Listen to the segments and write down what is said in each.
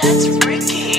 That's Ricky.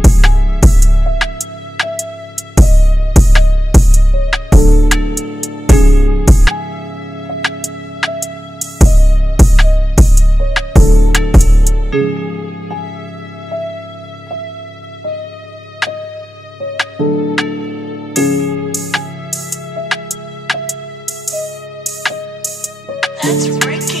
Let's break it.